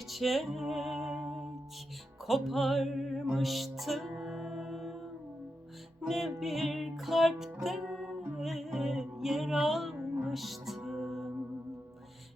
çiçek koparmıştım Ne bir kalpte yer almıştım.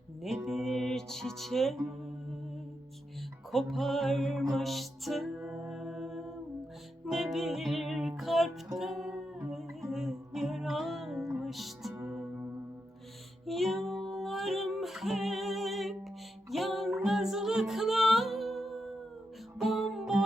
Ne bir çiçek koparmıştım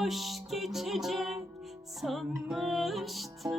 bomboş geçecek sanmıştım.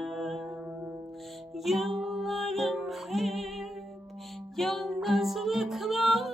Yıllarım hep yalnızlıkla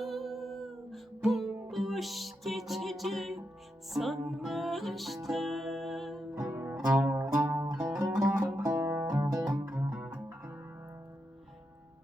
bomboş geçecek sanmıştım.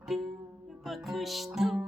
Bir bakışta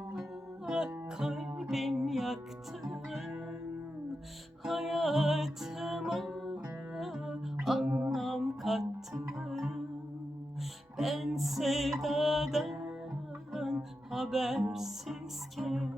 habersizken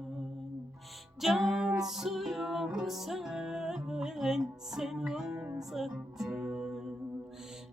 Can suyumu sen, sen uzattın.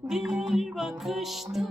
Bir bakışta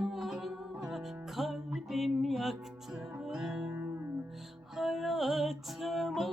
kalbim yaktın Hayatıma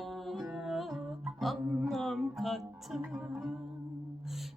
anlam kattın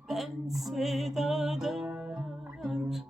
Ben sevdadan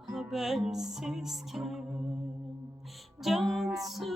habersizken Can suyumu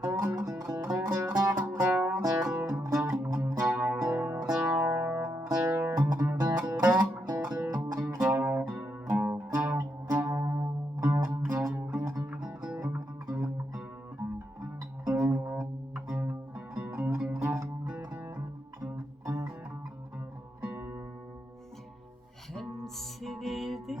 sevildim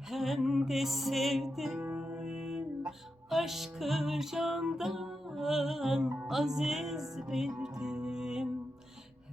hem de sevdim. Aşkı candan aziz bildim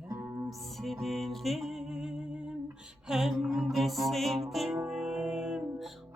Hem sevildim hem de sevdim.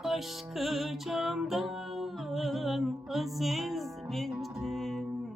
Aşkı candan aziz bildim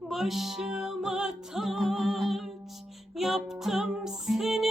Başıma taç yaptım seni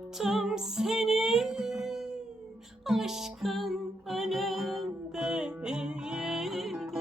yaptım seni. Aşkın önünde eğildim.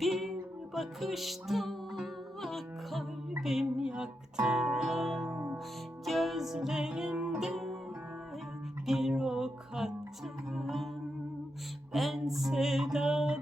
Bir bakışta kalbim yaktın Gözlerinde bir ok attın Ben sevdadan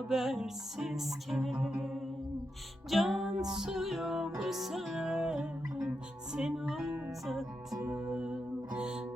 habersizken Can suyumu sen, sen uzattın.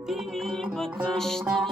Bir bakışta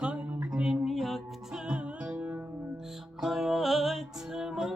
kalbim yaktın. Hayatıma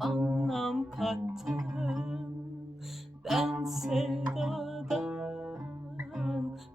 anlam kattın. Ben sevdadan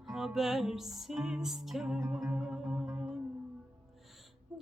habersizken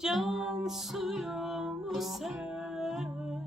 Can suyumu sen,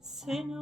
sen uzattın